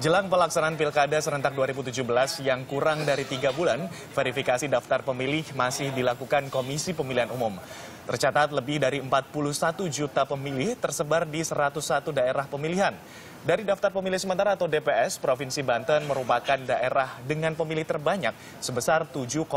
Jelang pelaksanaan Pilkada serentak 2017 yang kurang dari tiga bulan, verifikasi daftar pemilih masih dilakukan Komisi Pemilihan Umum. Tercatat lebih dari 41 juta pemilih tersebar di 101 daerah pemilihan. Dari daftar pemilih sementara atau DPS, Provinsi Banten merupakan daerah dengan pemilih terbanyak sebesar 7,8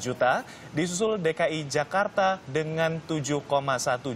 juta, disusul DKI Jakarta dengan 7,1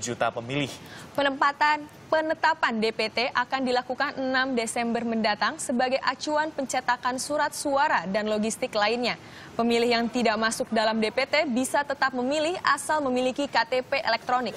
juta pemilih. Penempatan penetapan DPT akan dilakukan 6 Desember mendatang sebagai acuan pencetakan surat suara dan logistik lainnya. Pemilih yang tidak masuk dalam DPT bisa tetap memilih asal memiliki KTP elektronik.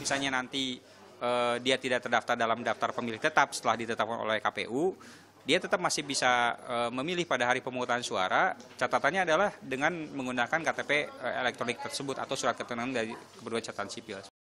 Misalnya nanti uh, dia tidak terdaftar dalam daftar pemilih tetap setelah ditetapkan oleh KPU, dia tetap masih bisa uh, memilih pada hari pemungutan suara. Catatannya adalah dengan menggunakan KTP uh, elektronik tersebut atau surat keterangan dari kependudukan catatan sipil.